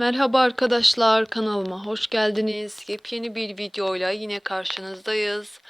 Merhaba arkadaşlar kanalıma hoş geldiniz. Yepyeni bir videoyla yine karşınızdayız.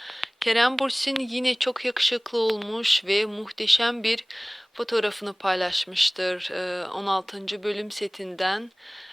Kerem Bürsin yine çok yakışıklı olmuş ve muhteşem bir fotoğrafını paylaşmıştır. Ee, 16. bölüm setinden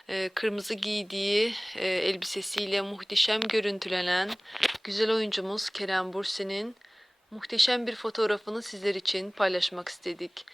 e, kırmızı giydiği e, elbisesiyle muhteşem görüntülenen güzel oyuncumuz Kerem Bürsin'in muhteşem bir fotoğrafını sizler için paylaşmak istedik.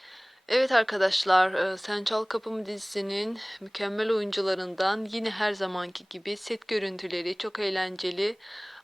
Evet arkadaşlar, e, Sen Çal Kapımı dizisinin mükemmel oyuncularından yine her zamanki gibi set görüntüleri çok eğlenceli,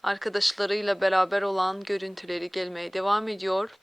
arkadaşlarıyla beraber olan görüntüleri gelmeye devam ediyor.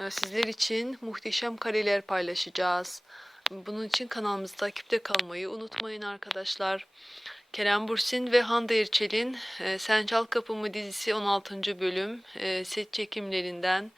E, Sizler için muhteşem kareler paylaşacağız. Bunun için kanalımızı takipte kalmayı unutmayın arkadaşlar. Kerem Bürsin ve Hande Erçel'in e, Sen Çal Kapımı dizisi 16. bölüm set çekimlerinden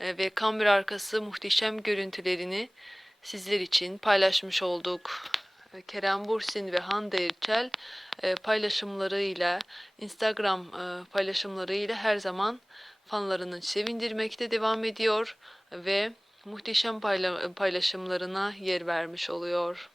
ve kamera arkası muhteşem görüntülerini sizler için paylaşmış olduk. E, Kerem Bürsin ve Hande Erçel e, paylaşımlarıyla, Instagram e, paylaşımlarıyla her zaman fanlarını sevindirmekte devam ediyor ve muhteşem payla- paylaşımlarına yer vermiş oluyor.